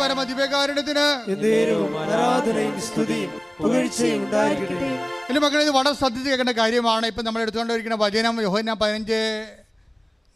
പരമ ദിവ്യകാരുണ്യത്തിന് എന്നേരവും ആരാധനയും സ്തുതിയും പുകഴ്ചയും ഉണ്ടായിരിക്കട്ടെ. എന്റെ മക്കളെ ഇത് വളരെ ശ്രദ്ധിച്ച് കേൾക്കേണ്ട കാര്യമാണ്. ഇപ്പം നമ്മൾ എടുത്തുകൊണ്ടിരിക്കുന്ന വചനം യോഹന പതിനഞ്ച്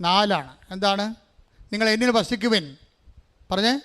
നാലാണ്. എന്താണ്? നിങ്ങൾ എന്നിൽ വസിക്കുവിൻ. പറഞ്ഞേ?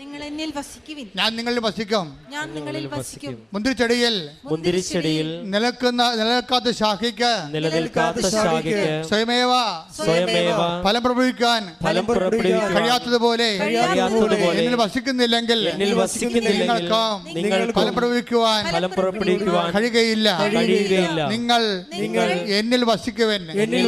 നിങ്ങൾ എന്നിൽ വസിക്കുവിൻ. ഞാൻ നിങ്ങളിൽ വസിക്കും. ഞാൻ നിങ്ങളിൽ വസിക്കും. മുന്തിരിച്ചെടിയിൽ. മുന്തിരിച്ചെടിയിൽ. നിലക്കുന്ന നിലനിൽക്കാത്ത ശാഖയ്ക്ക്. നിലനിൽക്കാത്ത ശാഖയ്ക്ക്. സ്വയമേവ. സ്വയമേവ. ഫലം പ്രഭവിക്കാൻ. ഫലം പ്രഭവിക്കാൻ. കഴിയാത്തതുപോലെ. കഴിയാത്തതുപോലെ. എന്നിൽ വസിക്കുന്നില്ലെങ്കിൽ എന്നിൽ വസിക്കുന്നില്ലെങ്കിൽ നിങ്ങൾ ഫലം പ്രഭവിക്കുവാൻ ഫലം പ്രഭവിക്കുവാൻ കഴിയുകയില്ല. കഴിയുകയില്ല. നിങ്ങൾ നിങ്ങൾ എന്നിൽ വസിക്കുവൻ. എന്നിൽ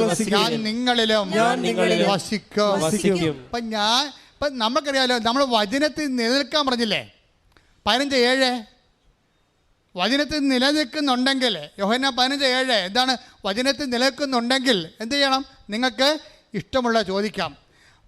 വസിക്കാൻ ഞാൻ നിങ്ങളിലും ഞാൻ നിങ്ങളിൽ വസിക്കും. വസിക്കും. അപ്പൊ ഞാൻ ഇപ്പൊ നമുക്കറിയാലോ നമ്മൾ വചനത്തിൽ നിലനിൽക്കാൻ പറഞ്ഞില്ലേ? പതിനഞ്ച് ഏഴ്. വചനത്തിൽ നിലനിൽക്കുന്നുണ്ടെങ്കിൽ യോഹന പതിനഞ്ച് ഏഴ് എന്താണ്? വചനത്തിൽ നിലനിൽക്കുന്നുണ്ടെങ്കിൽ എന്ത് ചെയ്യണം? നിങ്ങൾക്ക് ഇഷ്ടമുള്ള ചോദിക്കാം.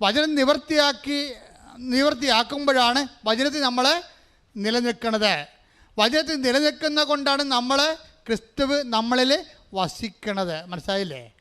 വചനം നിവർത്തിയാക്കി നിവർത്തിയാക്കുമ്പോഴാണ് വചനത്തിൽ നമ്മൾ നിലനിൽക്കുന്നത് വചനത്തിൽ നിലനിൽക്കുന്ന കൊണ്ടാണ് നമ്മൾ ക്രിസ്തുവ് നമ്മളിൽ വസിക്കണത്. മനസ്സിലായില്ലേ?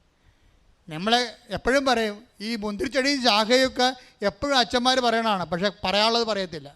നമ്മൾ എപ്പോഴും പറയും ഈ മുന്തിരിച്ചെടിയും ശാഖയൊക്കെ എപ്പോഴും അച്ഛന്മാർ പറയണതാണ് പക്ഷെ പറയാനുള്ളത് പറയത്തില്ല.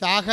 ശാഖ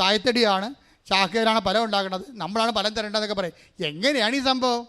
തായത്തടിയാണ് ശാഖയിലാണ് ഫലം ഉണ്ടാക്കുന്നത് നമ്മളാണ് ഫലം തരേണ്ടതെന്നൊക്കെ പറയും. എങ്ങനെയാണ് ഈ സംഭവം?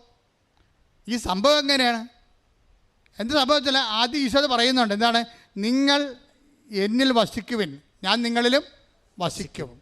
ഈ സംഭവം എങ്ങനെയാണ്? എന്ത് സംഭവത്തില്ല ആദ്യം ഈശോ പറയുന്നുണ്ട് എന്താണ്? നിങ്ങൾ എന്നിൽ വസിക്കുവിൻ ഞാൻ നിങ്ങളിലും വസിക്കും.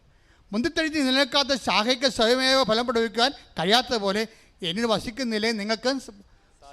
മുന്തിത്തഴിച്ച് നിലനിൽക്കാത്ത ശാഖയ്ക്ക് സ്വയമേവ ഫലം പഠിപ്പിക്കാൻ കഴിയാത്തതുപോലെ എന്നിൽ വസിക്കുന്നില്ലേ നിങ്ങൾക്ക്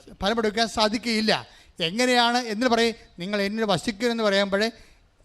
സ- ഫലം പഠിപ്പിക്കാൻ സാധിക്കുകയില്ല. എങ്ങനെയാണ്? എന്ന് പറയും നിങ്ങൾ എന്നിൽ വസിക്കും എന്ന് പറയുമ്പോഴേ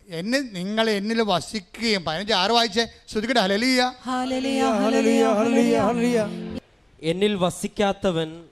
എന്നെ നിങ്ങൾ എന്നിൽ വസിക്കുകയും പതിനഞ്ച് ആറ് വായിച്ച് ശ്രദ്ധിക്കട്ടെ. ഹലലിയ എന്നിൽ വസിക്കാത്തവൻ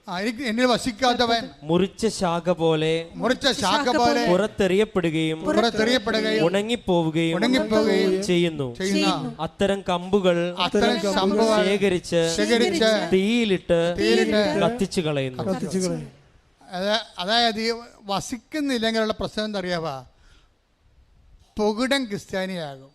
എന്നിൽ വസിക്കാത്തവൻ മുറിച്ച ശാഖ പോലെ മുറിച്ച ശാഖ പോലെ പുറത്തെറിയപ്പെടുകയും പുറത്തെറിയപ്പെടുകയും ഉണങ്ങിപ്പോവുകയും ഉണങ്ങിപ്പോവുകയും ചെയ്യുന്നു. ചെയ്യുന്ന. അത്തരം കമ്പുകൾ അത്തരം ശേഖരിച്ച് ശേഖരിച്ച് തീയിലിട്ട് തീയിലിട്ട് കത്തിച്ചു കളയുന്നു അത് അതായത് ഈ വസിക്കുന്നില്ലെങ്കിലുള്ള പ്രശ്നം എന്താ അറിയാവാ പൊകിടം ക്രിസ്ത്യാനിയാകും.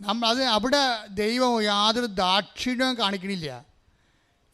നമ്മൾ അത് അവിടെ ദൈവം യാതൊരു ദാക്ഷിണ്യവും കാണിക്കണില്ല.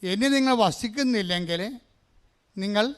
ഇനി നിങ്ങൾ വസിക്കുന്നില്ലെങ്കിൽ നിങ്ങൾ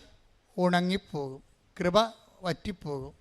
ഉണങ്ങിപ്പോകും. കൃപ വറ്റിപ്പോകും.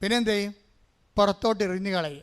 പിന്നെ എന്ത് ചെയ്യും പുറത്തോട്ട് എറിഞ്ഞു കളയും.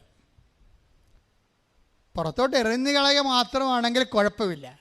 പുറത്തോട്ട് എറിഞ്ഞു കളയുക മാത്രമാണെങ്കിൽ കുഴപ്പമില്ല.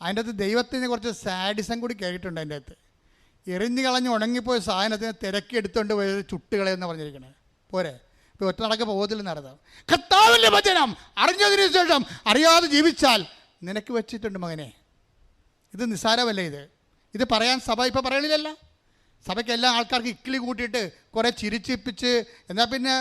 അതിന്റെ അകത്ത് ദൈവത്തിന് കുറച്ച് സാഡിസം കൂടി കേട്ടിട്ടുണ്ട് അതിന്റെ അകത്ത് എറിഞ്ഞു കളഞ്ഞ് ഉണങ്ങിപ്പോയ സാധനത്തിന് തിരക്കി എടുത്തുകൊണ്ട് പോയത് ചുട്ടുകളയെന്ന് പറഞ്ഞിരിക്കണേ. പോരെ. ഇപ്പോൾ ഒറ്റ നടക്ക് പോകത്തില്ല നടത്താം കർത്താവിന്റെ വചനം അറിഞ്ഞതിന് ശേഷം അറിയാതെ ജീവിച്ചാൽ നിനക്ക് വെച്ചിട്ടുണ്ട് മകനെ. ഇത് നിസ്സാരമല്ല ഇത്? ഇത് പറയാൻ സഭ ഇപ്പോൾ പറയണില്ലല്ല. സഭയ്ക്ക് എല്ലാ ആൾക്കാർക്ക് ഇക്കിളി കൂട്ടിയിട്ട് കുറേ ചിരിച്ചിപ്പിച്ച് എന്നാൽ പിന്നെ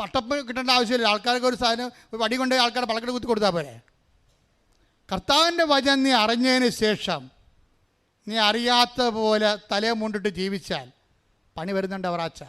പട്ടപ്പ് കിട്ടേണ്ട ആവശ്യമില്ല. ആൾക്കാർക്ക് ഒരു സാധനം വടി കൊണ്ട് ആൾക്കാരുടെ പളക്കെട്ട് കുത്തി കൊടുത്താൽ പോരെ. കർത്താവിന്റെ വചനം നീ അറിഞ്ഞതിന് ശേഷം നീ അറിയാത്ത പോലെ തലയെ മുണ്ടിട്ട് ജീവിച്ചാൽ പണി വരുന്നുണ്ട് അവറാച്ച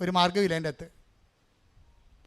ഒരു മാർഗമില്ല എന്റെ അകത്ത്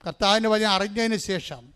കർത്താവിന്റെ വചനം അറിഞ്ഞതിന് ശേഷം.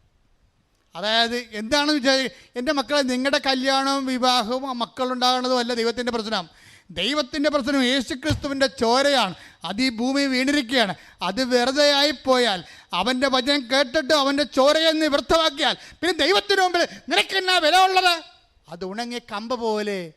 അതായത് എന്താണെന്ന് വിചാരി എന്റെ മക്കളെ നിങ്ങളുടെ കല്യാണവും വിവാഹവും മക്കളുണ്ടാകുന്നതും അല്ല ദൈവത്തിന്റെ പ്രശ്നം. ദൈവത്തിന്റെ പ്രശ്നം യേശുക്രിസ്തുവിന്റെ ചോരയാണ്. അത് ഈ ഭൂമി വീണിരിക്കുകയാണ്. അത് വെറുതെ ആയിപ്പോയാൽ അവന്റെ വചനം കേട്ടിട്ട് അവന്റെ ചോരയെ നീ വ്യർത്ഥമാക്കിയാൽ പിന്നെ ദൈവത്തിന് മുമ്പിൽ നിനക്ക് എന്നാ വില ഉള്ളത് അത് ഉണങ്ങിയ കമ്പ പോലെ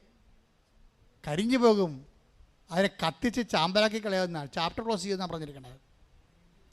കരിഞ്ഞു പോകും. അതിനെ കത്തിച്ച് ചാമ്പലാക്കി കളയാവുന്നതാണ് ചാപ്റ്റർ ക്ലോസ് ചെയ്യുന്ന പറഞ്ഞിരിക്കുന്നത്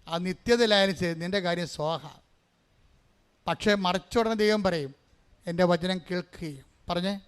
ആ നിത്യതയിലായാലും ശരി നിന്റെ കാര്യം സ്വാഹ. പക്ഷേ മറിച്ചുടനെ ദൈവം പറയും എന്റെ വചനം കേൾക്കുകയും. പറഞ്ഞേ?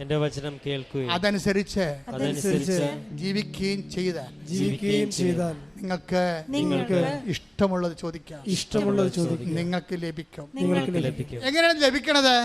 എന്റെ വചനം കേൾക്കുകയും അതനുസരിച്ച് അതനുസരിച്ച് ജീവിക്കുകയും ചെയ്താൽ ജീവിക്കുകയും ചെയ്താൽ നിങ്ങൾക്ക് നിങ്ങൾക്ക് ഇഷ്ടമുള്ളത് ചോദിക്കാം. ഇഷ്ടമുള്ളത് ചോദിക്കാം. നിങ്ങൾക്ക് ലഭിക്കും. നിങ്ങൾക്ക് ലഭിക്കും. ലഭിക്കും. എങ്ങനെയാണ് ലഭിക്കണത്?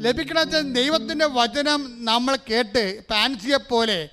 ലഭിക്കണത് ദൈവത്തിന്റെ വചനം നമ്മൾ കേട്ട് പാൻസിയെ പോലെ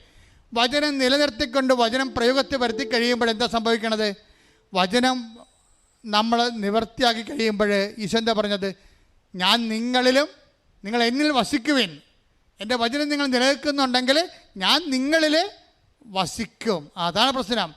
വചനം നിലനിർത്തിക്കൊണ്ട് വചനം പ്രയോഗത്തിൽ വരുത്തി കഴിയുമ്പോൾ എന്താ സംഭവിക്കണത്? വചനം നമ്മൾ നിവർത്തിയാക്കി കഴിയുമ്പോൾ ഈശോ എന്താ പറഞ്ഞത്? ഞാൻ നിങ്ങളിലും നിങ്ങൾ എന്നിൽ വസിക്കുവിൻ. എന്റെ വചനം നിങ്ങൾ നിലനിൽക്കുന്നുണ്ടെങ്കിൽ ഞാൻ നിങ്ങളിൽ വസിക്കും. അതാണ് പ്രശ്നം.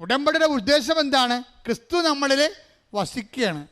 ഉടമ്പടിയുടെ ഉദ്ദേശം എന്താണ്? ക്രിസ്തു നമ്മളിൽ വസിക്കുകയാണ്.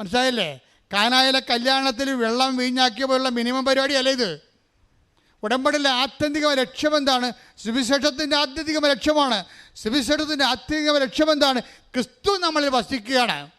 മനസ്സിലായില്ലേ? കാനായിലെ കല്യാണത്തിൽ വെള്ളം വീഞ്ഞാക്കിയ പോലുള്ള മിനിമം പരിപാടിയല്ല ഇത്? ഉടമ്പടിയിലെ ആത്യന്തിക ലക്ഷ്യം എന്താണ്? സുവിശേഷത്തിന്റെ ആത്യന്തിക ലക്ഷ്യമാണ്. സുവിശേഷത്തിന്റെ ആത്യന്തിക ലക്ഷ്യം എന്താണ്? ക്രിസ്തു നമ്മളിൽ വസിക്കുകയാണ്.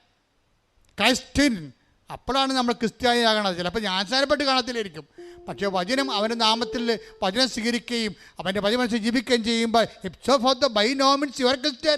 ക്രൈസ്റ്റിൻ അപ്പോഴാണ് നമ്മൾ ക്രിസ്ത്യാനിയാകണത്. ചിലപ്പോൾ ഞാൻ സാരപ്പെട്ട് കാണത്തില്ലായിരിക്കും. പക്ഷേ വചനം അവന്റെ നാമത്തിൽ വചനം സ്വീകരിക്കുകയും അവന്റെ വചനം ജീവിക്കുകയും ചെയ്യുമ്പോൾ it's off the by no means your Christian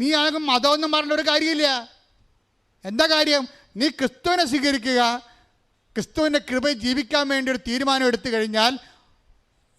നീ ആണെങ്കിൽ മതമൊന്നും പറഞ്ഞ ഒരു കാര്യമില്ല. എന്താ കാര്യം? നീ ക്രിസ്തുവിനെ സ്വീകരിക്കുക. ക്രിസ്തുവിന്റെ കൃപ ജീവിക്കാൻ വേണ്ടി ഒരു തീരുമാനം എടുത്തു കഴിഞ്ഞാൽ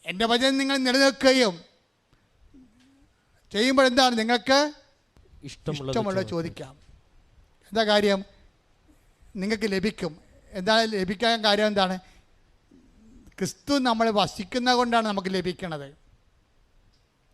എന്റെ വചനം നിങ്ങൾ നിലനിൽക്കുകയും ചെയ്യുമ്പോൾ എന്താണ് നിങ്ങൾക്ക്? ഇഷ്ടമുള്ളത് ഇഷ്ടമുള്ളത് ചോദിക്കാം. എന്താ കാര്യം? നിങ്ങൾക്ക് ലഭിക്കും. എന്താണ് ലഭിക്കാൻ കാര്യം എന്താണ്? ക്രിസ്തു നമ്മൾ വസിക്കുന്ന കൊണ്ടാണ് നമുക്ക് ലഭിക്കണത്.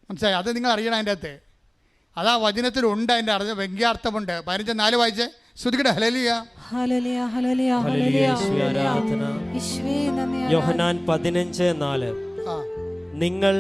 മനസ്സിലായി? അത് നിങ്ങൾ അറിയണം അതിന്റെ അകത്ത്. അതാ വചനത്തിലുണ്ട് അതിന്റെ അറിഞ്ഞ വ്യംഗ്യാർത്ഥമുണ്ട്. പതിനഞ്ച് നാല് വായിച്ച്. ശ്രുതിക്കട്ടെ ഹലലിയ ഹല്ലേലൂയ, ഹല്ലേലൂയ, ഹല്ലേലൂയ, ഹല്ലേലൂയ, യേശുവേ, ആരാധന. യേശുവേ, നന്ദി, ആരാധന. യോഹനാൻ പതിനഞ്ച് നാല്. ആ. നിങ്ങൾ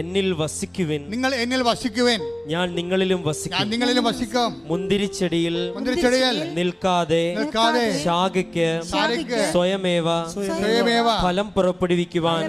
എന്നിൽ വസിക്കുവിൻ. നിങ്ങൾ എന്നിൽ വസിക്കുവിൻ. ഞാൻ നിങ്ങളിലും ഞാൻ വസിക്കും നിങ്ങളിലും വസിക്കും. മുന്തിരിച്ചെടിയിൽ മുന്തിരിച്ചെടിയിൽ നിൽക്കാതെ നിൽക്കാതെ ശാഖയ്ക്ക് ശാഖയ്ക്ക് സ്വയമേവ സ്വയമേവ ഫലം പുറപ്പെടുവിക്കുവാൻ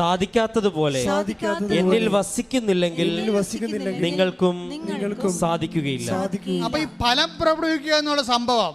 സാധിക്കാത്തതുപോലെ സാധിക്കാത്തത് എന്നിൽ വസിക്കുന്നില്ലെങ്കിൽ എന്നിൽ വസിക്കുന്നില്ലെങ്കിൽ നിങ്ങൾക്കും നിങ്ങൾക്കും സാധിക്കുകയില്ല. സാധിക്കുക അപ്പൊ ഈ ഫലം പുറപ്പെടുവിക്കുക എന്നുള്ള സംഭവം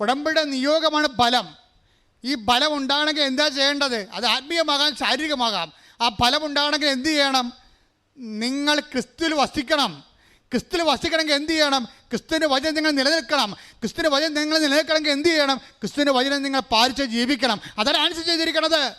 ഉടമ്പടിയുടെ നിയോഗമാണ് ഫലം. ഈ ഫലം ഉണ്ടാകണമെങ്കിൽ എന്താ ചെയ്യേണ്ടത്? അത് ആത്മീയമാകാം ശാരീരികമാകാം. ആ ഫലം ഉണ്ടാകണമെങ്കിൽ എന്ത് ചെയ്യണം? നിങ്ങൾ ക്രിസ്തുവിൽ വസിക്കണം. ക്രിസ്തുവിൽ വസിക്കണമെങ്കിൽ എന്ത് ചെയ്യണം? ക്രിസ്തുവിന്റെ വചനം നിങ്ങൾ നിലനിൽക്കണം. ക്രിസ്തുവിന്റെ വചനം നിങ്ങൾ നിലനിൽക്കണമെങ്കിൽ എന്ത് ചെയ്യണം? ക്രിസ്തുവിന്റെ വചനം നിങ്ങൾ പാലിച്ച് ജീവിക്കണം. അതാണ് ആൻസർ ചെയ്തിരിക്കണത്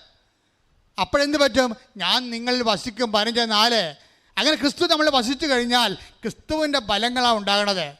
അപ്പോഴെന്ത് പറ്റും? ഞാൻ നിങ്ങളിൽ വസിക്കും പതിനഞ്ച് നാല്. അങ്ങനെ ക്രിസ്തു നമ്മൾ വസിച്ചു കഴിഞ്ഞാൽ ക്രിസ്തുവിന്റെ ഫലങ്ങളാണ് ഉണ്ടാകണത്.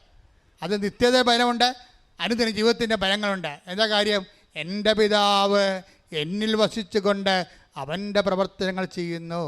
അത് നിത്യത ഫലമുണ്ട് അനുദിന ജീവിതത്തിന്റെ ഫലങ്ങളുണ്ട്. എന്താ കാര്യം? എന്റെ പിതാവ് എന്നിൽ വസിച്ചുകൊണ്ട് അവന്റെ പ്രവർത്തനങ്ങൾ ചെയ്യുന്നു.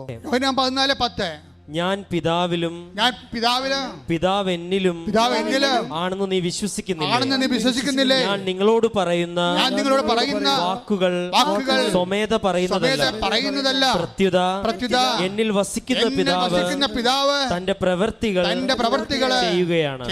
പതിനാല് പത്ത്. ഞാൻ പിതാവിലും ഞാൻ പിതാവിലും പിതാവ് എന്നിലും പിതാവ് എന്നിലും ആണെന്ന് നീ വിശ്വസിക്കുന്നില്ല? ആണെന്ന് നീ വിശ്വസിക്കുന്നില്ലേ? ഞാൻ നിങ്ങളോട് പറയുന്ന ഞാൻ നിങ്ങളോട് പറയുന്ന വാക്കുകൾ വാക്കുകൾ സ്വമേധ പറയുന്നതല്ല. പറയുന്നതല്ല. പ്രത്യുത പ്രത്യുത എന്നിൽ വസിക്കുന്ന പിതാവ് പിതാവ് തന്റെ പ്രവൃത്തികൾ തന്റെ പ്രവൃത്തികൾ ചെയ്യുകയാണ്.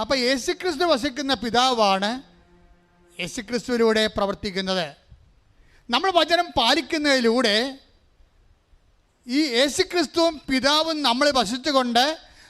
അപ്പൊ യേശുക്രിസ്തു വസിക്കുന്ന പിതാവാണ് യേശുക്രിസ്തുവിലൂടെ പ്രവർത്തിക്കുന്നത്. നമ്മൾ വചനം പാലിക്കുന്നതിലൂടെ ഈ യേശുക്രിസ്തുവും പിതാവും നമ്മളെ വസിച്ചുകൊണ്ട്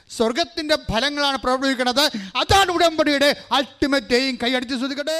സ്വർഗത്തിന്റെ ഫലങ്ങളാണ് പ്രവർത്തിക്കുന്നത് അതാണ് ഉടമ്പടിയുടെ അൾട്ടിമേറ്റ് കൈയടിച്ച് ശ്രദ്ധിക്കട്ടെ.